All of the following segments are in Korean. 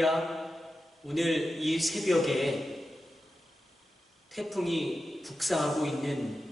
할렐루야. 오늘 이 새벽에 태풍이 북상하고 있는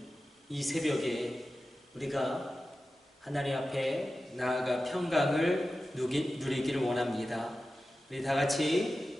이 새벽에 우리가 하나님 앞에 나아가 평강을 누리기를 원합니다. 우리 다 같이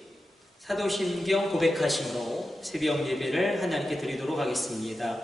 사도신경 고백하심으로 새벽 예배를 하나님께 드리도록 하겠습니다.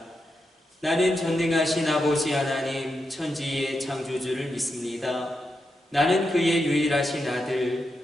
나는 전능하신 아버지 하나님 천지의 창조주를 믿습니다. 나는 그의 유일하신 아들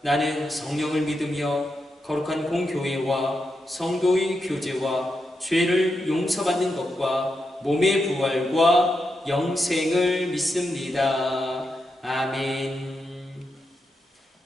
나는 성령을 믿으며 거룩한 공교회와 성도의 교제와 죄를 용서받는 것과 몸의 부활과 영생을 믿습니다. 아멘.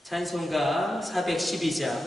찬송가 412장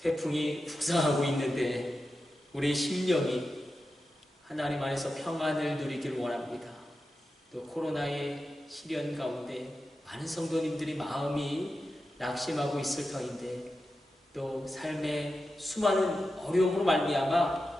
태풍이 북상하고 있는데 우리 심령이 하나님 안에서 평안을 누리길 원합니다. 또 코로나의 시련 가운데 많은 성도님들이 마음이 낙심하고 있을 터인데 또 삶의 수많은 어려움으로 말미암아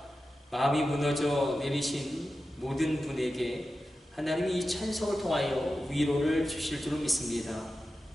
마음이 무너져 내리신 모든 분에게 하나님이 이 찬송을 통하여 위로를 주실 줄로 믿습니다.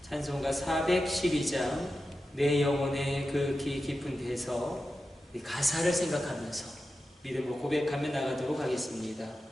찬송가 412장 내 영혼의 그기 깊은 데서 이 가사를 생각하면서 믿음으로 고백하며 나가도록 하겠습니다.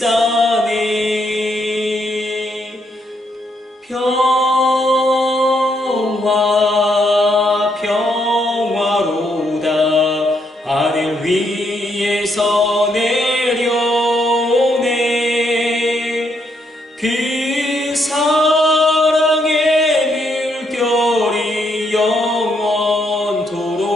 고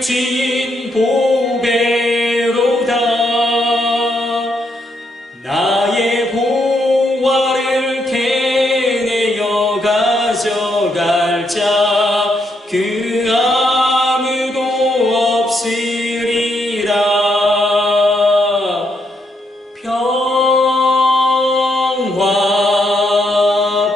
깊이 묻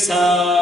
친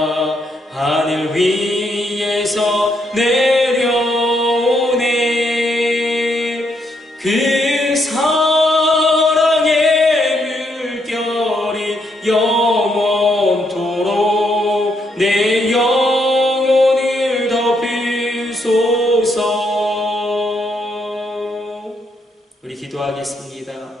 기도하겠습니다.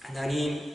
하나님,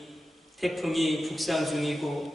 태풍이 북상 중이고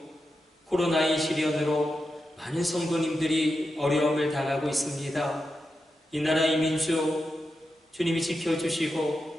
코로나의 시련으로 많은 성도님들이 어려움을 당하고 있습니다. 이 나라의 민족 주님이 지켜주시고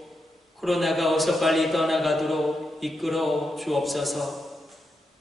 코로나가 어서 빨리 떠나가도록 이끌어 주옵소서.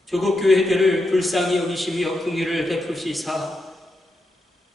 조국 교회들을 불쌍히 여기시며 긍휼을 베푸시사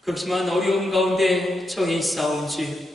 극심한 어려움 가운데 처해 있사온지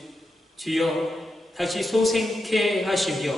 주여 다시 소생케 하시며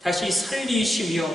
다시 살리시며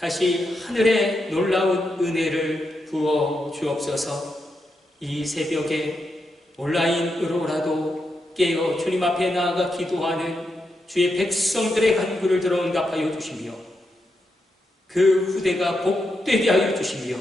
다시 하늘의 놀라운 은혜를 부어 주옵소서. 이 새벽에 온라인으로라도 깨어 주님 앞에 나아가 기도하는 주의 백성들의 간구를 들어 응답하여 주시며 그 후대가 복되게 하여 주시며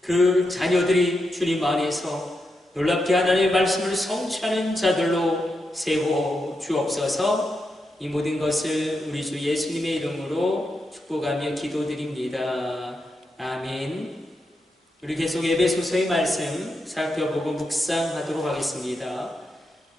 그 자녀들이 주님 안에서 놀랍게 하나님의 말씀을 성취하는 자들로 세워 주옵소서 이 모든 것을 우리 주 예수님의 이름으로 축복하며 기도드립니다. 아멘. 우리 계속 에베소서의 말씀 살펴보고 묵상하도록 하겠습니다.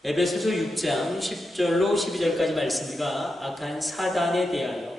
에베소서 6장 10절로 12절까지 말씀과 악한 사단에 대하여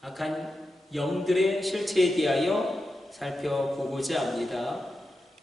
악한 영들의 실체에 대하여 살펴보고자 합니다.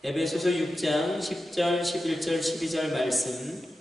에베소서 6장 10절, 11절, 12절 말씀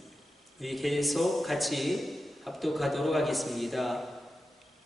우리 계속 같이 합독하도록 하겠습니다.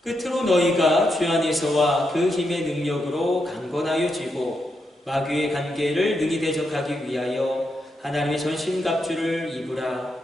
끝으로 너희가 주 안에서와 그 힘의 능력으로 강건하여 지고 마귀의 관계를 능히 대적하기 위하여 하나님의 전신갑주를 입으라.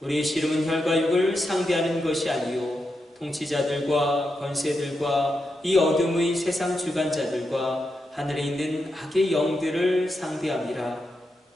우리의 씨름은 혈과 육을 상대하는 것이 아니요 통치자들과 권세들과 이 어둠의 세상 주관자들과 하늘에 있는 악의 영들을 상대함이라.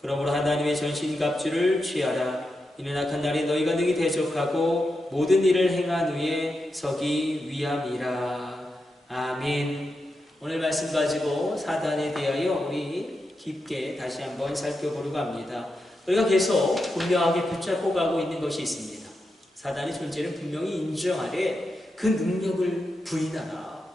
그러므로 하나님의 전신갑주를 취하라. 이는 악한 날에 너희가 능히 대적하고 모든 일을 행한 후에 서기 위함이라. 아멘. 오늘 말씀 가지고 사단에 대하여 우리 깊게 다시 한번 살펴보려고 합니다. 우리가 계속 분명하게 붙잡고 가고 있는 것이 있습니다. 사단의 존재를 분명히 인정하되 그 능력을 부인하라.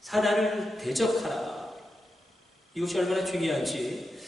사단을 대적하라. 이것이 얼마나 중요한지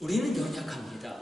우리는 연약합니다.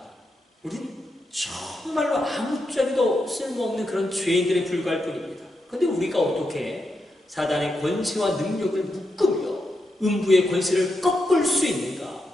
우리는 정말로 아무짝에도 쓸모없는 그런 죄인들에 불과할 뿐입니다. 근데 우리가 어떻게 사단의 권세와 능력을 묶으며 음부의 권세를 꺾을 수 있는가?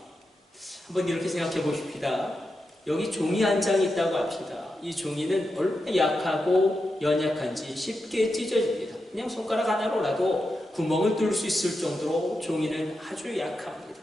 한번 이렇게 생각해 보십시다. 여기 종이 한 장이 있다고 합시다. 이 종이는 얼마나 약하고 연약한지 쉽게 찢어집니다. 그냥 손가락 하나로라도 구멍을 뚫을 수 있을 정도로 종이는 아주 약합니다.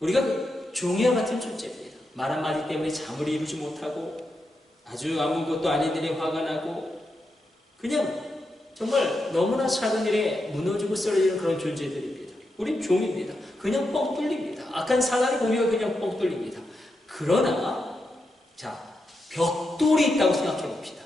우리가 그 종이와 같은 존재입니다. 말 한마디 때문에 잠을 이루지 못하고 아주 아무것도 아닌 일에 화가 나고 그냥 정말 너무나 작은 일에 무너지고 쓰러지는 그런 존재들입니다. 우린 종입니다. 그냥 뻥 뚫립니다. 악한 사단이 보면 그냥 뻥 뚫립니다. 그러나 자 벽돌이 있다고 생각해 봅시다.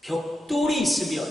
벽돌이 있으면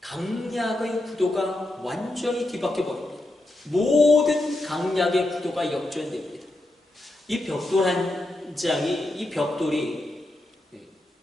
강약의 구도가 완전히 뒤바뀌어 버립니다. 모든 강약의 구도가 역전됩니다. 이 벽돌 한 장이 이 벽돌이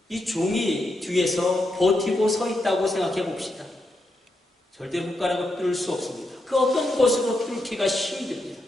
이 종이 뒤에서 버티고 서 있다고 생각해 봅시다. 절대 손가락을 뚫을 수 없습니다. 그 어떤 것으로 뚫기가 힘듭니다.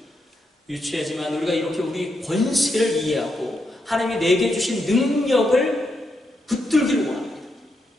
유치하지만 우리가 이렇게 우리 권세를 이해하고 하나님이 내게 주신 능력을 붙들기를 원합니다.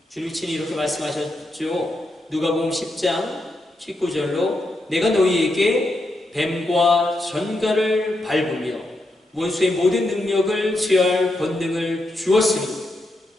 주님 친히 이렇게 말씀하셨죠. 누가복음 10장 19절로 내가 너희에게 뱀과 전갈을 밟으며 원수의 모든 능력을 취할 권능을 주었으니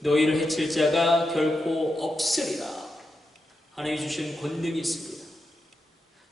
너희를 해칠 자가 결코 없으리라. 하나님이 주신 권능이 있습니다.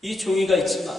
이 종이가 있지만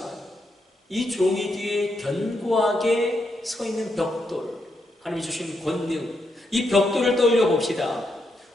이 종이 뒤에 견고하게 서 있는 벽돌, 하나님이 주신 권능, 이 벽돌을 떠올려 봅시다.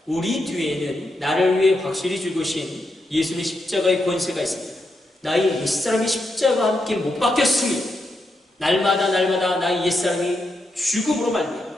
우리 뒤에는 나를 위해 확실히 죽으신 예수님의 십자가의 권세가 있습니다. 나의 옛사람이 십자가와 함께 못 박혔으니 날마다 날마다 나의 옛사람이 죽음으로 말미암아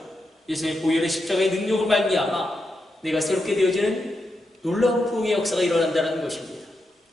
예수님의 보혈의 십자가의 능력으로 말미암아 내가 새롭게 되어지는 놀라운 부흥의 역사가 일어난다는 것입니다.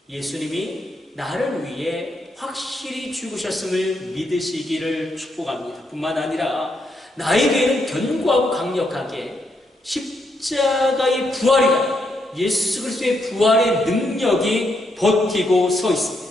예수님이 나를 위해 확실히 죽으셨음을 믿으시기를 축복합니다. 뿐만 아니라 나에게는 견고하고 강력하게 십자가의 부활이라 예수 그리스도의 부활의 능력이 버티고 서 있습니다.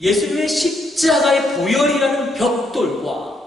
예수님의 십자가의 보혈이라는 벽돌과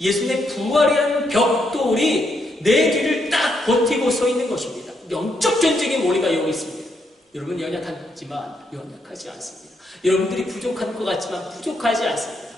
예수님의 부활이라는 벽돌이 내 뒤를 딱 버티고 서 있는 것입니다. 영적 전쟁의 원리가 여기 있습니다. 여러분 연약하지만 연약하지 않습니다. 여러분들이 부족한 것 같지만 부족하지 않습니다.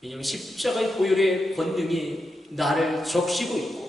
왜냐하면 십자가의 보혈의 권능이 나를 적시고 있고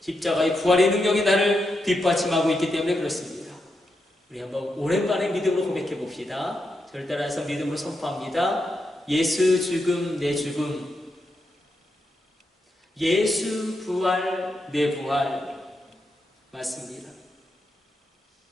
십자가의 부활의 능력이 나를 뒷받침하고 있기 때문에 그렇습니다. 우리 한번 오랜만에 믿음으로 고백해 봅시다. 절 따라서 믿음으로 선포합니다. 예수 죽음 내 죽음 예수 부활 내 부활 맞습니다.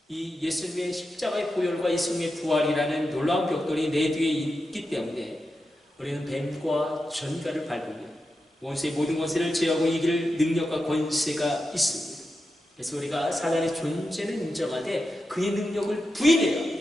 이 예수님의 십자가의 보혈과 예수님의 부활이라는 놀라운 벽돌이 내 뒤에 있기 때문에 우리는 뱀과 전가를 밟으며 원수의 모든 권세를 제하고 이길 능력과 권세가 있습니다. 그래서 우리가 사단의 존재는 인정하되 그의 능력을 합니다.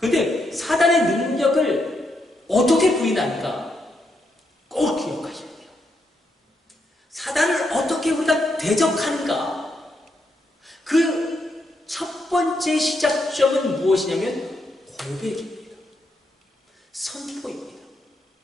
근데 사단의 능력을 어떻게 부인하는가 꼭 기억하셔야 돼요. 사단을 어떻게 우리가 대적하는가 그 첫 번째 시작점은 무엇이냐면 고백입니다. 선포입니다.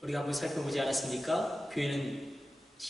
우리가 한번 살펴보지 않았습니까? 교회는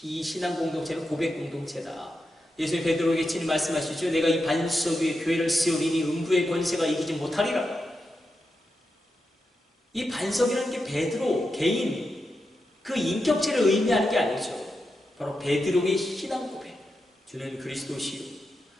이 신앙 공동체는 고백 공동체다. 예수님 베드로에게 친히 말씀하시죠. 내가 이 반석 위에 교회를 세우리니 음부의 권세가 이기지 못하리라. 이 반석이라는 게 베드로 개인 그 인격체를 의미하는 게 아니죠. 바로 베드로의 신앙 고백. 주는 그리스도시요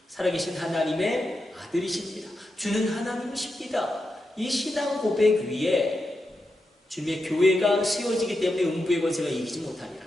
살아계신 하나님의 아들이십니다. 주는 하나님이십니다. 이 신앙 고백 위에 주님의 교회가 세워지기 때문에 음부의 권세가 이기지 못하니라.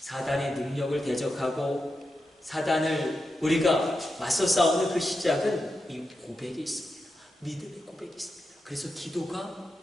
사단의 능력을 대적하고 사단을 우리가 맞서 싸우는 그 시작은 이 고백이 있습니다. 믿음의 고백이 있습니다. 그래서 기도가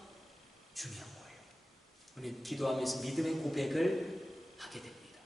중요한 거예요. 우리는 기도하면서 믿음의 고백을 하게 됩니다.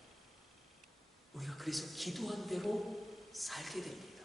우리가 그래서 기도한 대로 살게 됩니다.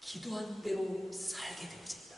기도한 대로 살게 되어진다.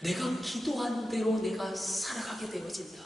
내가 기도한 대로 내가 살아가게 되어진다.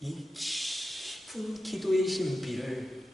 이 깊은 기도의 신비를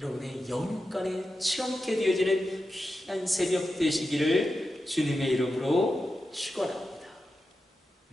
여러분의 영육간에 체험케 되어지는 귀한 새벽 되시기를 주님의 이름으로 축원합니다.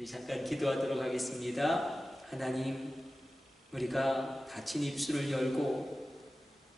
우리 잠깐 기도하도록 하겠습니다. 하나님, 우리가 닫힌 입술을 열고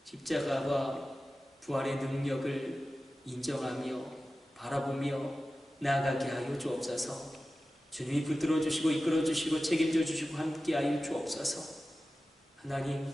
십자가와 부활의 능력을 인정하며 바라보며 나아가게 하여 주옵소서. 주님이 붙들어 주시고 이끌어 주시고 책임져 주시고 함께 하여 주옵소서. 하나님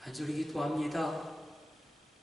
간절히 기도합니다.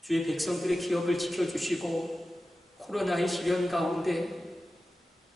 주의 백성들의 기업을 지켜주시고 코로나의 시련 가운데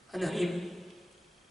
하나님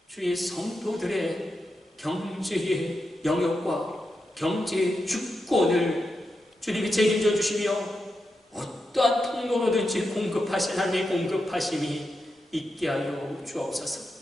주의 성도들의 경제의 영역과 경제의 주권을 주님이 책임져 주시며 어떠한 통로로든지 공급하신 하나님의 공급하심이 있게 하여 주옵소서.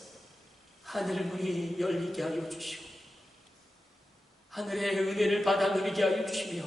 하늘 문이 열리게 하여 주시고 하늘의 은혜를 받아 누리게 하여 주시며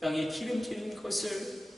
땅에 기름지는 것을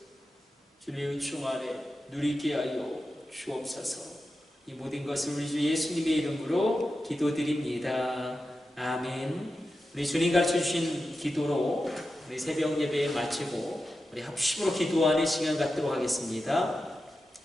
주님의 은총 아래 누리게 하여 주옵소서. 이 모든 것을 우리 주 예수님의 이름으로 기도드립니다. 아멘. 우리 주님 가르쳐 주신 기도로 우리 새벽 예배 마치고 우리 합심으로 기도하는 시간 갖도록 하겠습니다.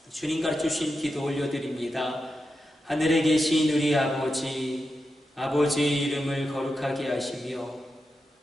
주님 가르쳐 주신 기도 올려드립니다. 하늘에 계신 우리 아버지, 아버지의 이름을 거룩하게 하시며,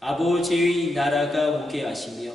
아버지의 나라가 오게 하시며,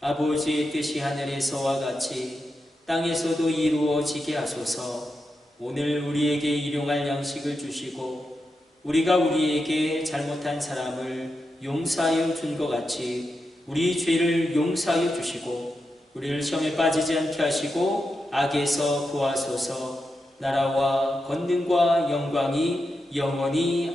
아버지의 뜻이 하늘에서와 같이 땅에서도 이루어지게 하소서, 오늘 우리에게 일용할 양식을 주시고, 우리가 우리에게 잘못한 사람을 용서하여 준 것 같이 우리 죄를 용서하여 주시고, 우리를 시험에 빠지지 않게 하시고, 악에서 구하소서, 나라와 권능과 영광이 영원히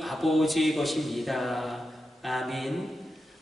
아버지의 것입니다. 아멘.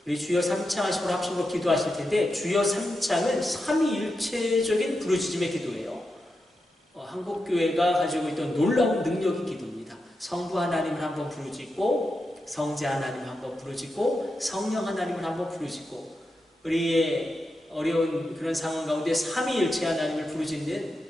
우리 주여 삼창하시고 합심으로 기도하실 텐데 주여 삼창은 삼위일체적인 부르짖음의 기도예요. 어, 한국 교회가 가지고 있던 놀라운 능력의 기도입니다. 성부 하나님을 한번 부르짖고 성자 하나님을 한번 부르짖고 성령 하나님을 한번 부르짖고 우리의 어려운 그런 상황 가운데 삼위일체 하나님을 부르짖는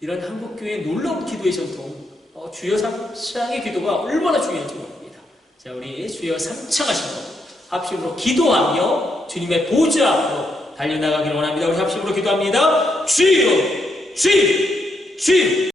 이런 한국 교회의 놀라운 기도의 전통 어, 주여 삼창의 기도가 얼마나 중요한지 모릅니다. 자 우리 주여 삼창하시고 합심으로 기도하며 주님의 보좌 앞으로 달려나가기를 원합니다. 우리 합심으로 기도합니다. 주여 주여 주여